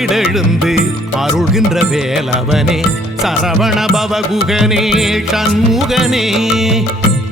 வீடெழுந்து அருள்கின்ற வேலவனே சரவண பவகுகனே சண்முகனே.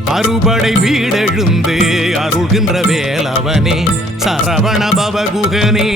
அறுபடை வீடெழுந்து அருள்கின்ற வேலவனே சரவண பவகுகனே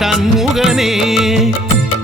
சண்முகனே.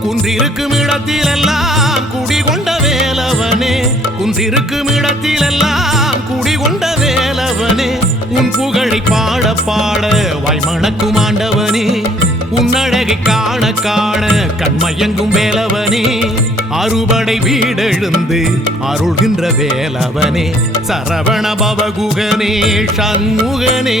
குன்றிருக்கும் இடத்திலெல்லாம் குடிகொண்ட வேலவனே குன்றிருக்கும் இடத்திலெல்லாம் குடிகொண்ட வேலவனே. உன் புகழை பாட பாட வாய்மணக்கும் ஆண்டவனே. உன்னழகை காண காண கண்மயங்கும் வேலவனே. அறுபடை வீடெழுந்து அருள்கின்ற வேலவனே. சரவண பவகுகனே சண்முகனே.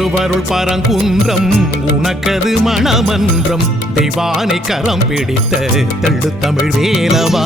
திருவருள் பரங்குன்றம் உனக்கது மணமன்றம். தெய்வானை கரம் பிடித்த தெள்ளு தமிழ் வேலவா?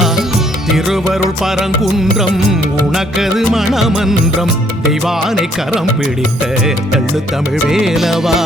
திருவருள் பரங்குன்றம் உனக்கது மணமன்றம். தெய்வானை கரம் பிடித்த தள்ளு தமிழ் வேலவா?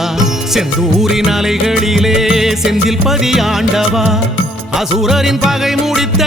செந்தூரின் அலைகளிலே செந்தில் பதியாண்டவா? அசுரரின் பகை முடித்த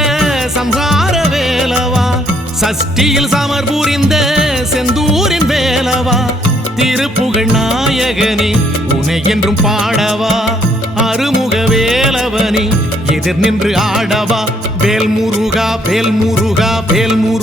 சம்சார வேலவா? சஷ்டியில் சமர் புரிந்த செந்தூரின் வேலவா? திருப்புகழ் நாயகனே உனை என்றும் பாடவா? அருமுக வேலவனே எதிர் நின்று ஆடவா? வேல்முருகா வேல்முருகா வேல்முரு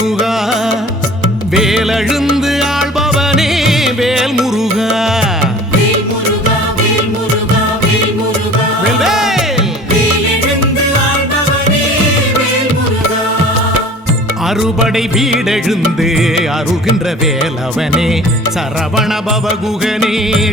அறுபடை வீடெழுந்து அருகின்ற வேலவனே சரவண பவகுகனே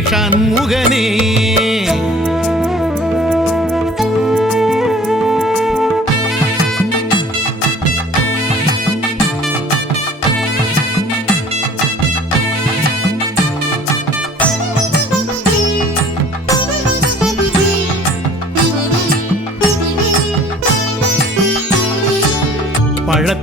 சண்முகனே.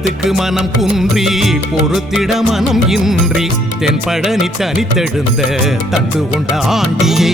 மனத்துக்கு மனம் குன்றி பொறுத்திட மனம் இன்றி தென் பழனி தனித்தெழுந்த தண்டு கொண்ட ஆண்டியே.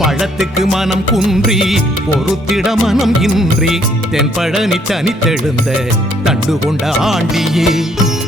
பழத்துக்கு மனம் குன்றி பொறுத்திட மனம் இன்றி தென் பழனி தனித்தெழுந்த தண்டு கொண்ட ஆண்டியே.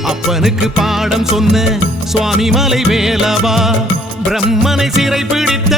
அப்பனுக்கு பாடம் சொன்ன சுவாமி மலை வேலவா பிரம்மனை சிறை பிடித்த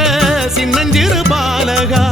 சின்னஞ்சிறு பாலகா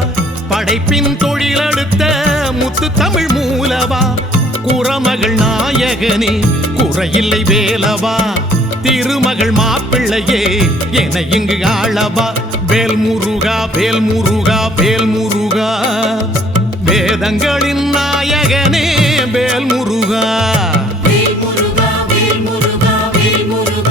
படைப்பின் தொழிலெடுத்த முத்து தமிழ் மூலவா குறமகள் நாயகனே குறையில்லை வேலவா? திருமகள் மாப்பிள்ளையே என இங்கு ஆளவா? வேல் முருகா வேல் முருகா வேல் முருகா வேதங்களின் நாயகனே வேல் முருகா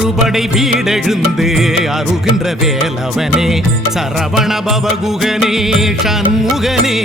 அறுபடை வீடெழுந்து அருகின்ற வேலவனே சரவண பவகுகனே சண்முகனே.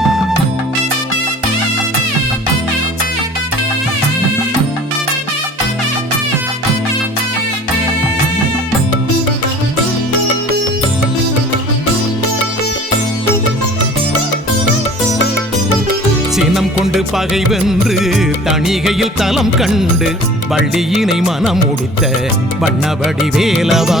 பகை வென்று தணிகையில் தலம் கண்டு வள்ளியினை மனம் முடித்த வண்ணபடி வேலவா.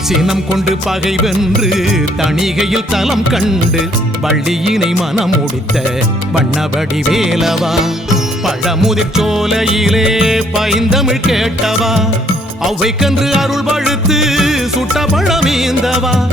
சினம் கொண்டு பகை வென்று தணிகையில் தலம் கண்டு வள்ளியினை மனம் முடித்த வண்ணபடி வேலவா. பழமுதிர் சோலையிலே பைந்தமிழ் கேட்டவா. அவ்வைக்கன்று அருள் பழுத்து சுட்ட பழமீந்தவா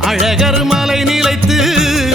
அழகர் மலை நிலைத்து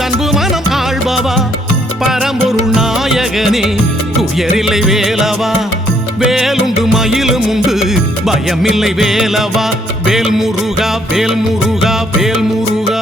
அன்பு மனம் ஆழ்பவா. பரம்பொருள் நாயகனே துயரில்லை வேலவா? வேலுண்டு மயிலும் உண்டு பயமில்லை வேலவா? வேல் முருகா வேல் முருகா வேல் முருகா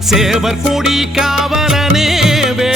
சேவர் கொடி காவலனே வேல்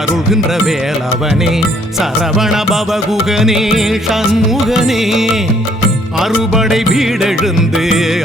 அருள்கின்ற வேலவனே சரவண பவகுகனே சண்முகனே அறுபடை வீடெழுந்து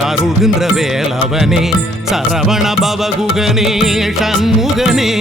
அருள்கின்ற வேலவனே சரவண பவகுகனே சண்முகனே.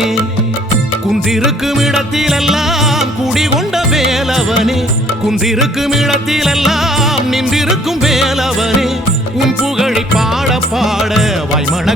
குந்திருக்கும் இடத்திலெல்லாம் குடிகொண்ட வேலவனே குந்திருக்கும் இடத்திலெல்லாம் நின்றிருக்கும் வேலவனே உன் புகழை பாட பாட வாய்மண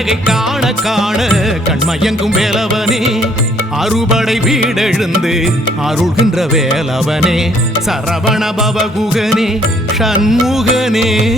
அழகை காண காண கண்மயங்கும் வேலவனே. அறுபடை வீடெழுந்து அருள்கின்ற வேலவனே. சரவண பவகுகனே சண்முகனே.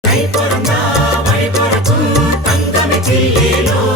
கை பிறந்தா தங்கமே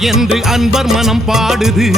என்று அன்பர் மனம் பாடுது.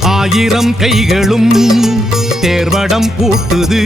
ஆயிரம் கைகளும் தேர்வடம் பூட்டுது.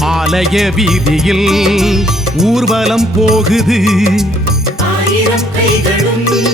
ஆலய வீதியில் ஊர்வலம் போகுது. ஆயிரம் கைகளும்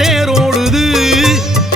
தேரோடுது.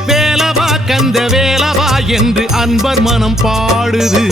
வேலவா கந்த வேலவா என்று அன்பர் மனம் பாடுது.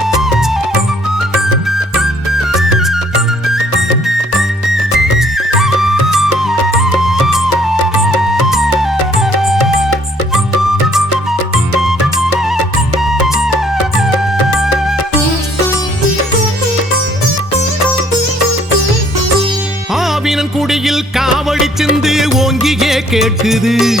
கேட்குது.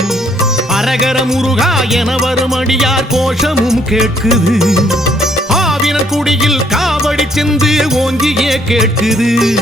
அரகர முருகா என வரும் அடியார் கோஷமும் கேட்குது. ஆவின குடியில் காவடி சிந்து ஓங்கியே கேட்குது.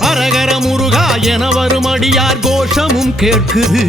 அரகர முருகா என வரும் அடியார் கோஷமும் கேட்குது.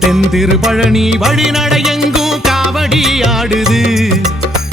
தென் திருப்பழனி வழிநடையெங்கும் காவடி ஆடுது.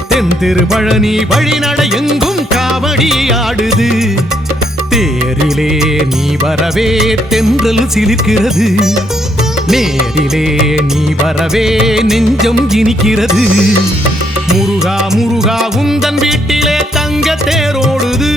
தென் திருப்பழனி வழிநடையெங்கும் காவடி ஆடுது. தேரிலே நீ வரவே தென்றல் சிலிர்க்கிறது. நேரிலே நீ வரவே நெஞ்சம் இனிக்கிறது. முருகா முருகா உந்தன் வீட்டிலே தங்க தேரோடுது.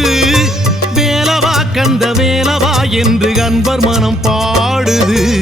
வேலவா கந்த வேலவா என்று கண்பர் மனம் பாடுது.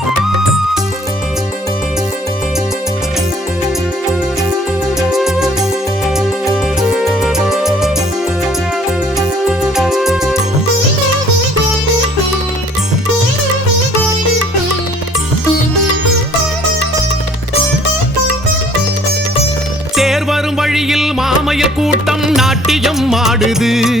பாடுது ஆடுது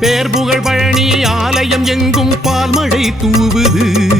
பேர் புகழ் பழனி ஆலயம் எங்கும் பால்மழை தூவுது.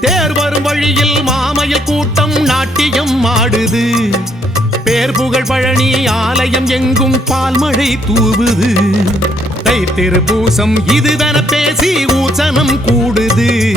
தேர் வரும் வழியில் மாமையில் கூட்டம் நாட்டியம் ஆடுது. பேர் புகழ் பழனி ஆலயம் எங்கும் பால்மழை தூவுது. தை திருப்பூசம் இதுவென பேசி ஊசனம் கூடுது.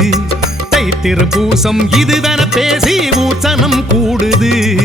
தை திருப்பூசம் இதுவென பேசி ஊசனம் கூடுது.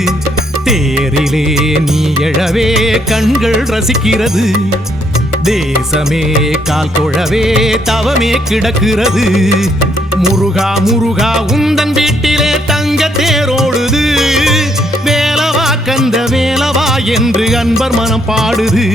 தேரிலே நீ எழவே கண்கள் ரசிக்கிறது. தேசமே கால் தொழவே தவமே கிடக்கிறது. முருகா முருகா உந்தன் வீட்டிலே தங்க தேரோடுது. வேலவா கந்த வேலவா என்று அன்பர் மனம் பாடுது.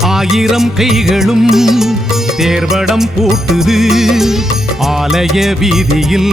ஆயிரம் கைகளும் தேர்வடம் போட்டுது. ஆலய வீதியில்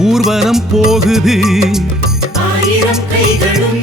ஊர்வலம் போகுது. ஆயிரம் கைகளும்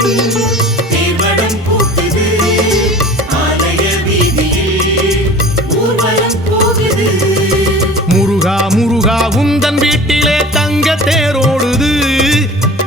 முருகா முருகா உந்தன் வீட்டிலே தங்க தேரோடுது.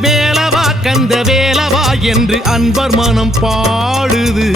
வேலவா கந்த வேலவா என்று அன்பர் மனம் பாடுது.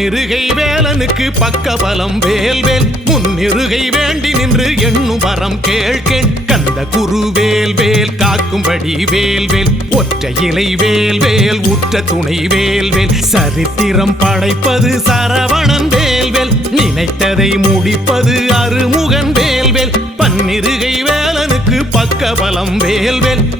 முன்னிருகை வேலனுக்கு பக்க பலம் வேல்வேல். முன்னிருகை வேண்டி நின்று எண்ணும் வரம் கேள்கேன். கந்த குருவேல் வேல்வேல் காக்கும்படி வேல்வேல். ஒற்றை இலை வேல்வேல் உற்ற துணை வேல்வேல். சரித்திரம் படைப்பது சரவணன் வேல்வேல். நினைத்ததை முடிப்பது அருமுகன் வேல்வேல். பன்னிருகை வேலனுக்கு பக்க பலம் வேல்வேல்.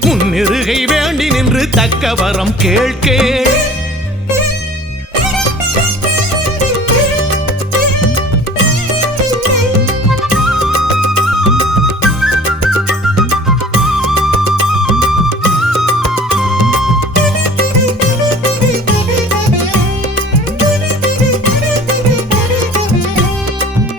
முன்னிருகை வேண்டி நின்று தக்க வரம் கேள்கேள்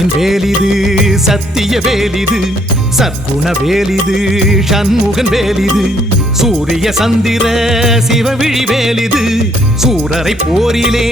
சக்தியின் வேலிது சத்திய வேலிது சத்குண வேலிது சண்முகன் வேலிது சூரிய சந்திர சிவவிழி வேலிது சூரரை போரிலே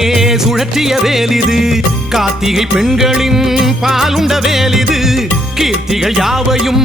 சுழற்றிய வேலிது கார்த்திகை பெண்களின் பாலுண்ட வேலிது கீர்த்திகள் யாவையும்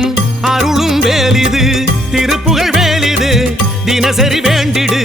அருளும் வேலிது திருப்புகழ் வேலிது தினசரி வேண்டிடு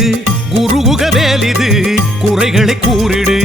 குருகுக வேலிது குறைகளை கூறிடு.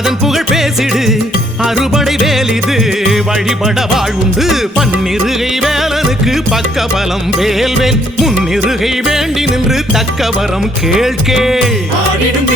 அதன் புகழ் பேசிடு. அறுபடை வேலிது வழிபட வாழ்வுண்டு பன்னிருகை வேலனுக்கு பக்க பலம் வேல்வேல் முன்னிருகை வேண்டி நின்று தக்க வரம் கேள்கேள் ஆடிடும்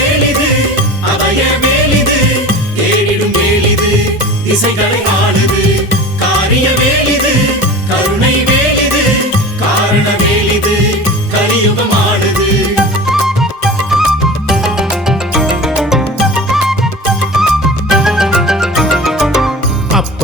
திசைகளை ஆளுது. காரிய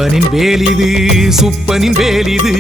அப்பனின் வேலிது சுப்பனின் வேலிது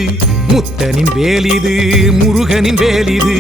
முத்தனின் வேலிது முருகனின் வேலிது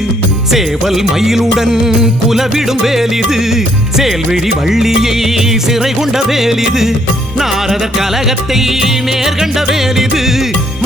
சேவல் மயிலுடன் குலவிடும் வேலிது சேல்விழி வள்ளியை சிறை கொண்ட வேலிது நாரதர் கலகத்தை நேர்கண்ட வேலிது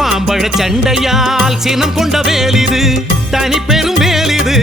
மாம்பழ சண்டையால் சினம் கொண்ட வேலிது தனி பெரும் வேலிது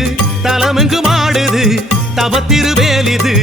தலமெங்கு மாடுது தவத்திரு வேலிது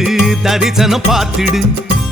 தரிசனம் பார்த்திடு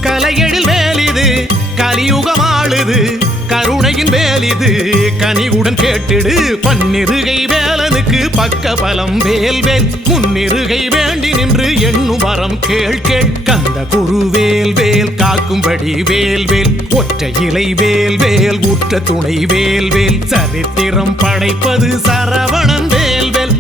கலையெழில் வேலிது கலியுகம் ஆளுது கருணையின் வேலிது கனிவுடன் கேட்டுடு. பன்னிருகை வேலனுக்கு பக்க பலம் வேல்வேல் முன்னிருகை வேண்டி நின்று எண்ணும் வரம் கேள் கேள் கந்த குரு வேல்வேல் காக்கும்படி வேல்வேல் ஒற்றை இலை வேல்வேல் உற்ற துணை வேல்வேல். சரித்திரம் படைப்பது சரவணன் வேல்வேல்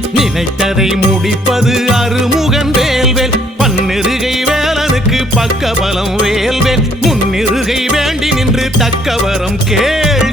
நினைத்ததை முடிப்பது அருமுகன் வேல்வேல். பன்னிரு பக்கபலம் வேல்வேல் முன்னிருகை வேண்டி நின்று தக்கவரம் கேள்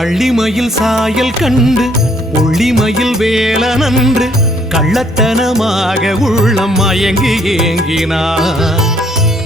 வள்ளிமயில் சாயல் கண்டு ஒள்ளிமயில் வேலனன்று கள்ளத்தனமாக உள்ளம் மயங்கி ஏங்கினார்.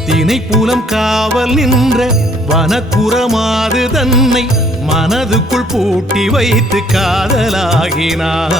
தினைப்புலம் காவல் நின்ற வனக்குறமாது தன்னை மனதுக்குள் பூட்டி வைத்து காதலாகினார்.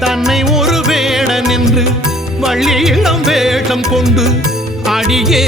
தன்னை ஒரு வேடன் என்று வள்ளியிடம் வேஷம் கொண்டு அடியே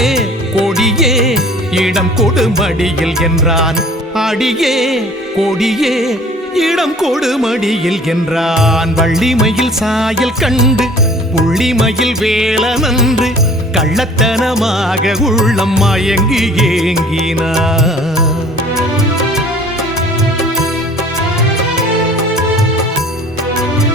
கொடியே இடம் கொடுமடியில் என்றான். அடியே கொடியே இடம் கொடுமடியில் என்றான். வள்ளிமையில் சாயல் கண்டு புள்ளிமையில் வேலனன்று கள்ளத்தனமாக உள்ளம் மயங்கி ஏங்கினார்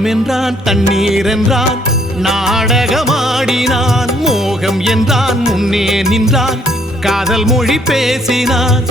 தாகம் என்றான் தண்ணீர் என்றான் நாடகமாடினான் மோகம் என்றான் முன்னே நின்றான் காதல் மொழி பேசினான்.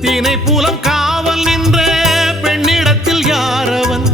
தினை புலம் காவல் நின்ற பெண்ணிடத்தில் யாரவன்?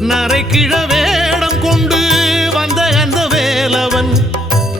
நரைக்கிழ வேடம் கொண்டு வந்த அந்த வேலவன்?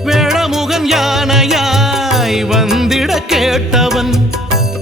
வேடமுகன் யானையாய் வந்திட கேட்டவன்?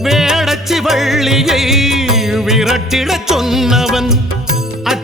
வேடச்சி வள்ளியை விரட்டிடச் சொன்னவன்?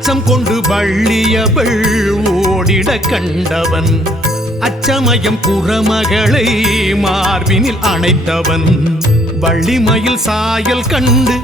அச்சம் கொண்டு வள்ளியவள் ஓடிட கண்டவன். அச்சமயம் புறமகளை மார்பினில் அணைத்தவன். வள்ளிமயில் சாயல் கண்டு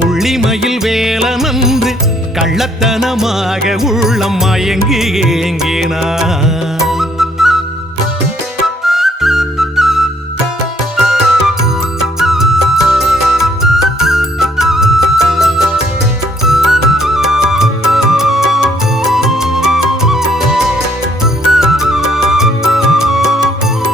புள்ளிமயில் வேலனன்று கள்ளத்தனமாக உள்ளம் மயங்கி ஏங்கினான்.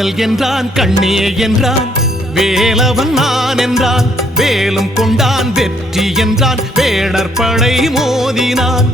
காதல் என்றான் கண்ணே என்றான் வேலவன் நான் என்றான் வேலும் கொண்டான் வெற்றி என்றான் வேடர் படை மோதினான்.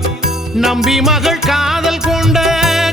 நம்பி மகள் காதல் கொண்ட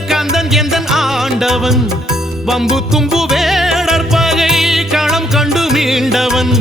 கந்தன் எந்தன் ஆண்டவன்? வம்பு தும்பு வேடர் பகை களம் கண்டு மீண்டவன்.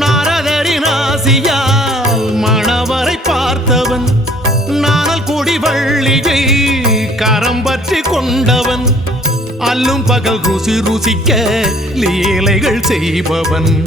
நாரதரின் ஆசியால் மணவரை பார்த்தவன். நானல் கொடி வள்ளியை கரம் பற்றி அல்லும் பகல் ருசி ருசிக்க லீலைகள் செய்பவன்.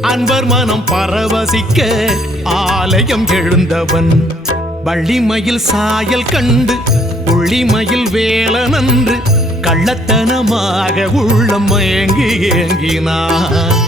அன்பர் மனம் பரவசிக்க ஆலயம் எழுந்தவன். வள்ளிமயில் சாயல் கண்டு புள்ளிமயில் வேலனன்று கள்ளத்தனமாக உள்ளம் மயங்கி ஏங்கினான்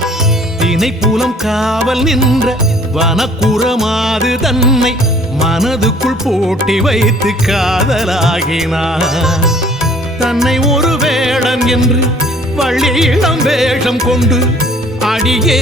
தினைப்புலம் காவல் நின்ற வனக்குறமாது தன்னை மனதுக்குள் போட்டி வைத்து காதலாகினான் தன்னை ஒரு வேடன் என்று வள்ளியிடம் வேஷம் கொண்டு அடியே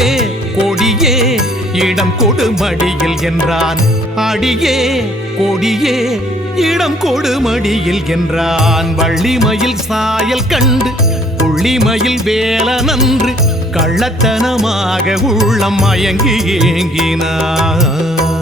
கொடியே இடம் கொடுமடியில் என்றான். அடியே கொடியே இடம் கொடுமடியில் என்றான். வள்ளிமயில் சாயல் கண்டு புள்ளிமயில் வேலனன்று கள்ளத்தனமாக உள்ளம் மயங்கி ஏங்கினான்.